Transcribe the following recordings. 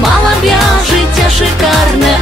мала б я життя шикарне.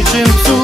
niczym cud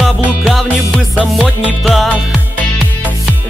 заблукав, ніби самотній птах,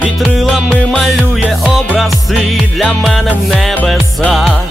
вітрилами малює образи для мене в небесах,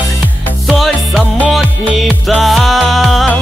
той самотній птах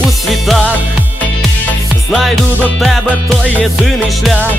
у світах, знайду до тебе той єдиний шлях,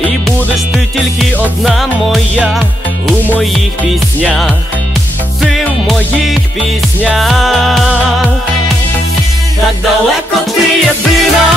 і будеш ти тільки одна моя у моїх піснях, ти в моїх піснях так далеко ти єдина,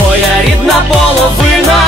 моя рідна половина,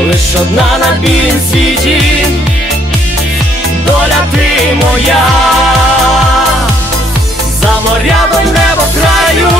лиш одна на білім світі, доля ти моя, за моря до небо краю,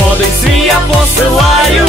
подих я посилаю,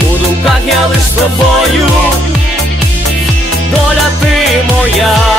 у думках я лиш тобою, доля ти моя.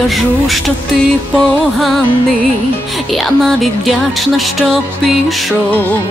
Кажу, що ти поганий, я навіть вдячна, що пішов,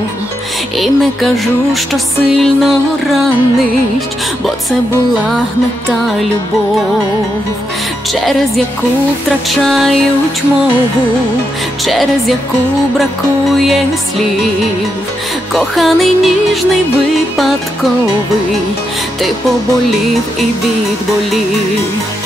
і не кажу, що сильно ранить, бо це була не та любов, через яку втрачають мову, через яку бракує слів, коханий ніжний випадковий, ти поболів і відболів.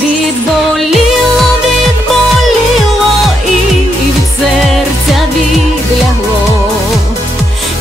Відболіло, відболіло і від серця відлягло,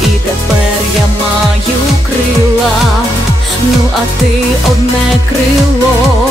і тепер я маю крила, ну а ти одне крило,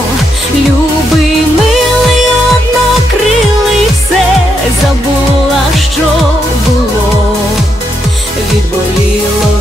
любий, милий, однокрилий, все забула, що було, відболіло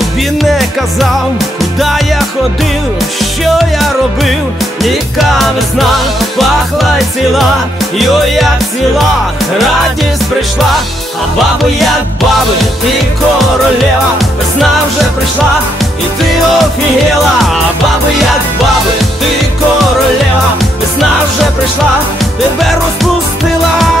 куди я ходив, що я робив, яка весна пахла й ціла, і о як ціла, радість прийшла, а баби як баби, ти королева, весна вже прийшла, і ти офігела, а баби як баби, ти королева, весна вже прийшла, тебе розпустила.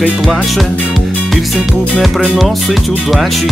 Емочка й плаче, пірсінь пуп не приносить удачі,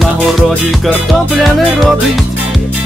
на городі картопля не родить,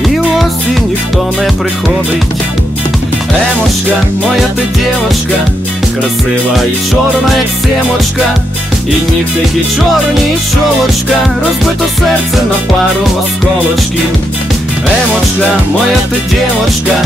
і в гості ніхто не приходить. Емочка, моя ти дівочка, красива і чорна, як сімочка, і нігтики чорні, і чолочка, розбито серце на пару осколочків. Емочка, моя ти дівочка,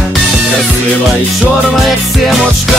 красива і чорна, як сімочка,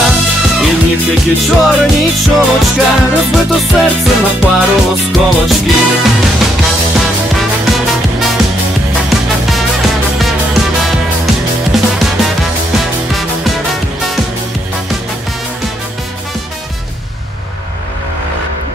і нігтики чорні, чолочка, розбито серце на пару осколочків.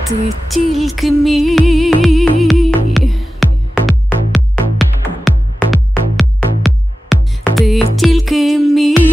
Ти тільки мій, ти тільки мій,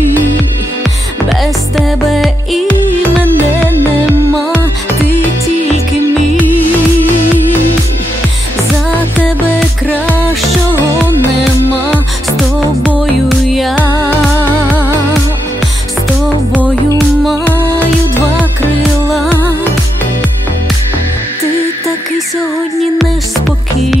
spokojnie.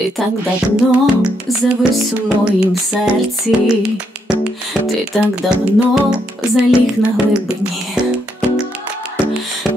Ти так давно завис у моїм серці, ти так давно заліг на глибині.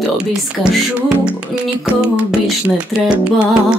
Тобі скажу, нікого більш не треба,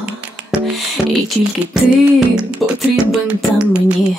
і тільки ти потрібен там мені.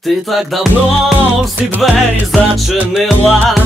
Ти так давно всі двері зачинила,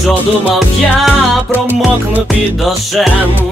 що думав я промокну під дощем,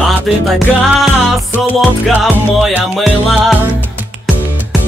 а ти така солодка, моя мила,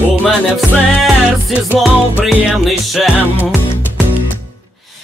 у мене в серці знов приємний шем.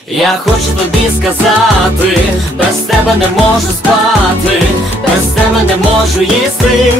Я хочу тобі сказати, без тебе не можу спати, без тебе не можу їсти.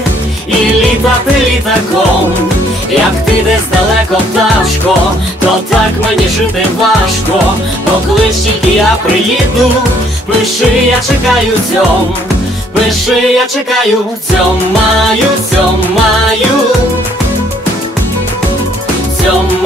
І літати літаком, як ти десь далеко пташко, то так мені жити важко, поклич тільки я приїду, пиши, я чекаю цьом, пиши, я чекаю, цьом маю, цьом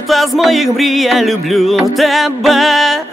ти саме та з моїх мрій, я люблю тебе.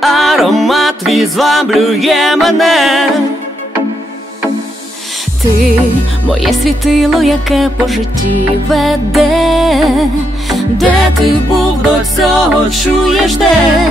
Аромат твій зваблює мене. Ти моє світило, яке по житті веде, де ти був до цього, чуєш де?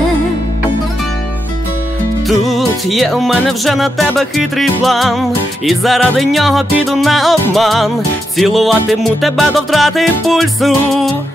Тут є у мене вже на тебе хитрий план, і заради нього піду на обман, цілуватиму тебе до втрати пульсу.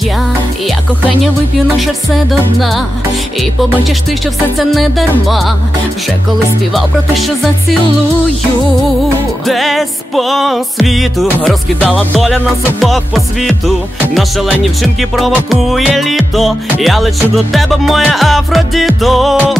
Я, я кохання вип'ю наше все до дна, і побачиш ти, що все це не дарма. Вже коли співав про те, що зацілую. Десь по світу розкидала доля нас обох по світу. На шалені вчинки провокує літо. Я лечу до тебе, моя Афродіто.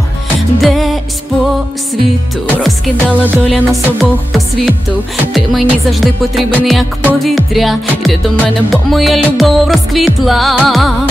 Десь по світу розкидала доля нас обох по світу. Ти мені завжди потрібен, як повітря. Йди до мене, бо моя любов розквітла.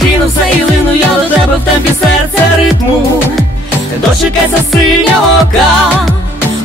Кинувся і лину я до тебе в темпі серця ритму. Дочекайся синього ока,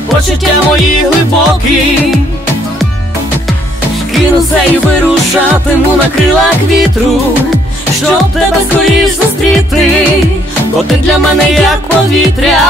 почуття мої глибокі. Кинуся і вирушатиму на крилах вітру, щоб тебе скоріш зустріти, бо ти для мене як повітря.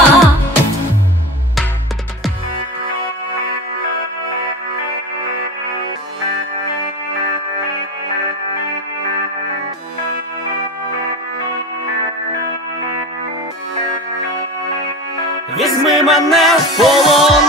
Візьми мене в полон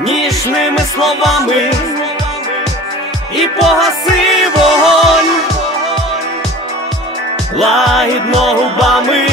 ніжними словами лагідно губами.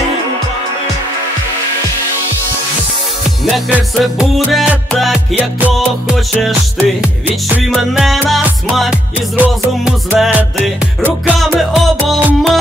Нехай все буде так, як то хочеш ти. Відчуй мене на смак і з розуму зведи руками обома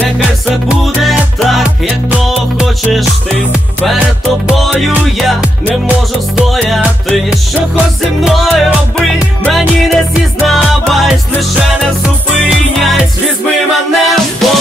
Нехай все буде так, як то хочеш ти. Перед тобою я не можу стояти. Що хоч зі мною роби, мені не зізнавайсь, лише не зупиняйсь, візьми мене в полон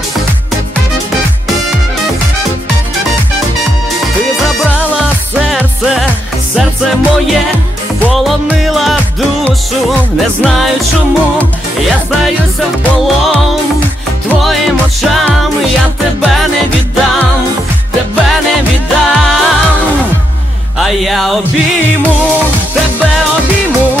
я обійму, тебе обійму,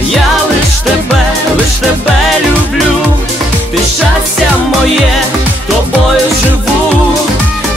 я лиш тебе, лиш тебе люблю, ти щастя моє, тобою живу,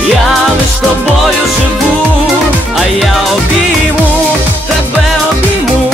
я лиш тобою живу, а я обійму, тебе обійму,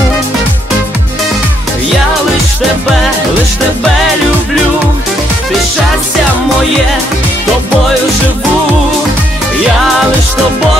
я лиш тебе, лиш тебе люблю, ти щастя моє, тобою живу, я лиш тобою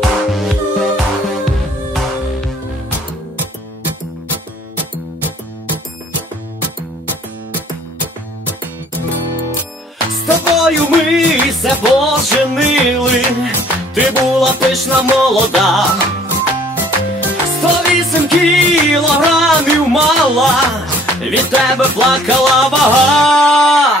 від тебе плакала вага.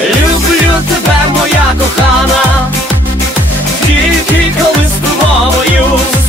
Люблю тебе, моя кохана, тільки коли з тобою боюсь,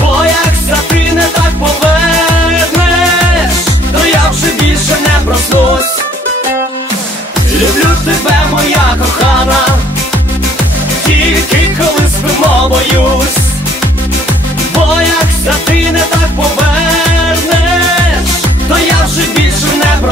бо як за ти не так повернеш, то я вже більше не проснусь. Люблю тебе, моя кохана, тільки коли спимо боюсь, бо як за ти не так повернеш.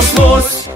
пронеслось